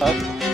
Up.